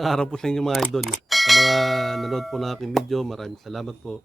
Magandang araw po sa inyo mga idol. Sa mga nanood po na aking video, maraming salamat po.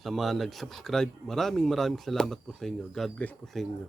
Sa mga nag-subscribe, maraming maraming salamat po sa inyo. God bless po sa inyo.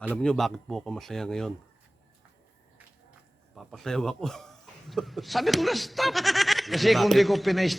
Alam niyo bakit po ako masaya ngayon? Papasayaw ako. Sabi ko na stop. Kasi kung di ko pinay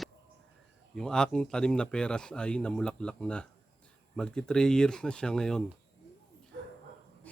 Yung aking tanim na peras ay namulaklak na. Magti 3 years na siya ngayon.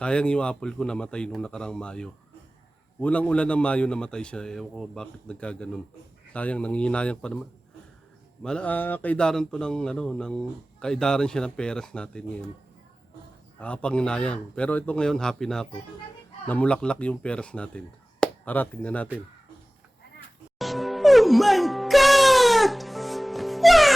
Sayang yung apple ko namatay nung nakarang Mayo. Unang ulan ng Mayo namatay siya. Ewan ko bakit nagkaganon. Sayang, nanginayang pa naman. Mala, ah, kaidaran to ng ano, ng kaidaran siya ng peras natin ngayon. Nakapanginayang. Pero ito ngayon, happy na ako. Namulaklak yung peras natin. Tara, tingnan natin.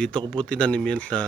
dito ko po tinanim yan sa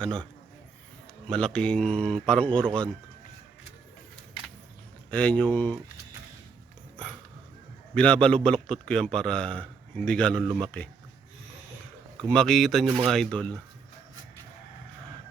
ano malaking parang urukan ayan yung binabalog-baloktot ko yan para hindi ganun lumaki. Kung makikita nyo mga idol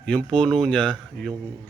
yung puno niya yung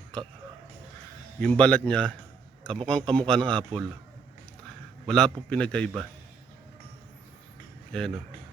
yung balat niya kamukhang kamukha ng apple. Wala pong pinagkaiba. Ayan o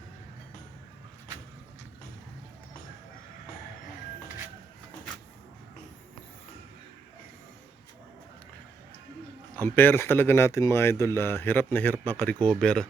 Ang peras talaga natin mga idol, ah, hirap na hirap makarecover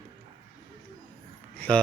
sa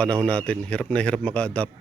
panahon natin. Hirap na hirap maka-adapt.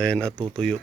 Ayan, at tutuyo.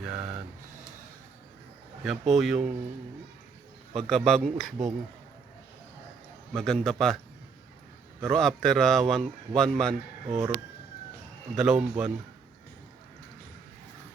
Yan. Yan po yung pagkabagong usbong maganda pa. Pero after ah, one, one month or dalawang buwan.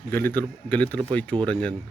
Ganito, ganito na po itsura niyan.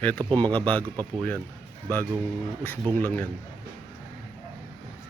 Ito po mga bago pa po yan. Bagong usbong lang yan.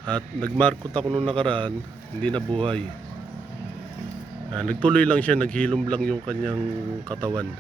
At nagmarkot ako nung nakaraan hindi na buhay. Ah, nagtuloy lang siya naghilom lang yung kanyang katawan.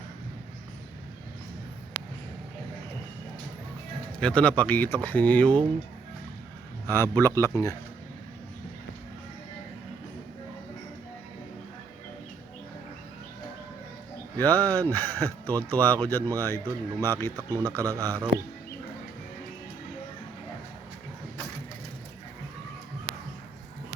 Ito na pakikita ko sa inyo yung ah, bulaklak niya Yan. Tuwan-tuwa ako dyan mga idol. Nung makita ko nung nakarang araw.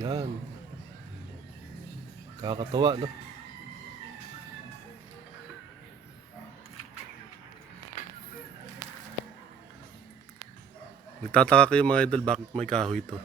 Yan. Kakatawa, no? Nagtataka kayo mga idol bakit may kahoy ito.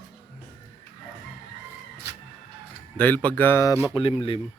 Dahil pag ah, makulimlim,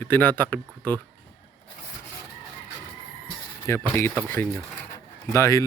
itinatakip ko to. Kaya pakikita ko sa inyo. Dahil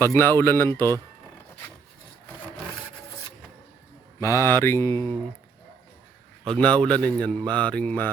pag naulan lang to, maaaring pag naulan din yan, maaaring ma,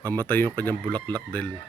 mamatay yung kanyang bulaklak dahil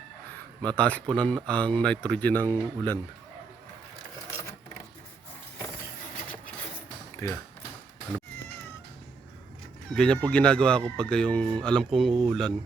mataas po ng, ang nitrogen ng ulan. Teka. Ano? Ganyan po ginagawa ko pag yung alam kong uulan,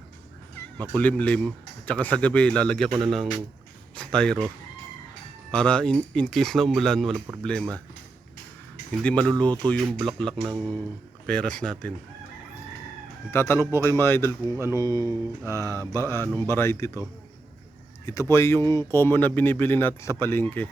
makulimlim, at saka sa gabi lalagyan ko na ng styro para in, in case na umulan, walang problema. Hindi maluluto yung bulaklak ng peras natin. Nagtatanong po kay mga idol kung anong ah, ba, anong variety to. Ito po ay yung common na binibili natin sa palengke.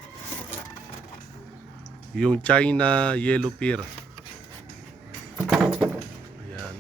Yung China Yellow Pear. Ayan.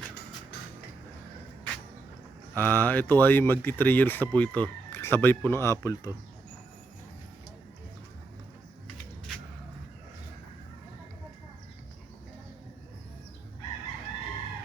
Ah, ito ay magti 3 years na po ito. Sabay po ng apple to.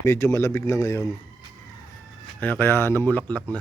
Medyo malamig na ngayon. Kaya kaya namulaklak na.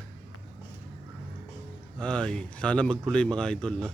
Ay, sana magtuloy mga idol na.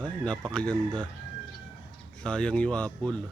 Ay, napakaganda. Sayang yung apple.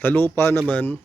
Sa lupa naman,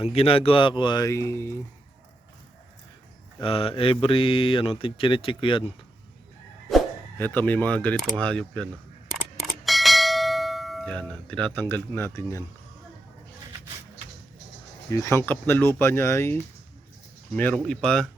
ang ginagawa ko ay ah, every ano, chinecheck ko yan. Ito may mga ganitong hayop yan. ah. Yan, ah, tinatanggal natin yan. Yung sangkap na lupa niya ay merong ipa,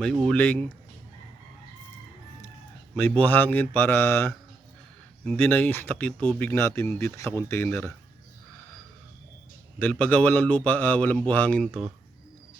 may uling, may buhangin para hindi na i-stack yung tubig natin dito sa container. Dahil pag walang lupa, ah, walang buhangin to,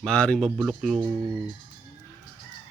maaring mabulok yung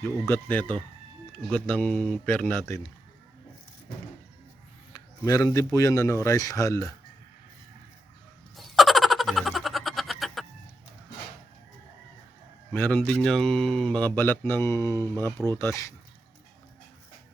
yung ugat nito, ugat ng pair natin. Meron din po yan ano, rice hull. Yan. Meron din yung mga balat ng mga prutas.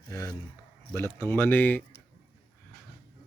Yan. Balat ng mani.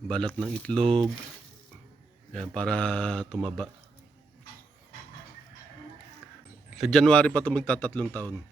Balat ng itlog. Yan, para tumaba. Sa January pa ito magtatatlong taon.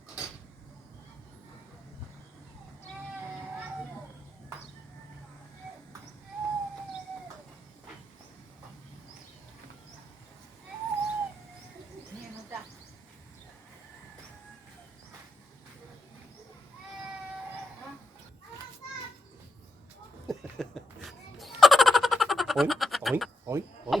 Oy, oy, oy, oy.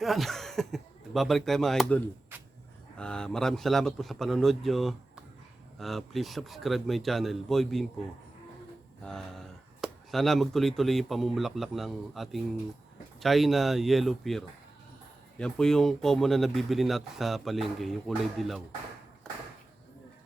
Yan. Nagbabalik tayo mga idol. Ah, maraming salamat po sa panonood nyo. Ah, please subscribe my channel, Boy Bimpo. Ah, sana magtuloy-tuloy yung pamumulaklak ng ating China Yellow Pear. Yan po yung common na nabibili natin sa palengke, yung kulay dilaw.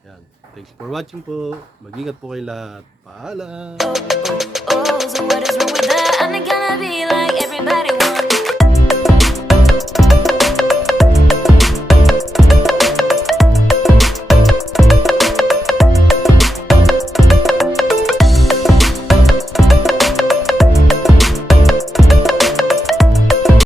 Yan. Thanks for watching po. Mag-ingat po kayo lahat. Paalam! Oh, so what is wrong with that? I'm not gonna be like every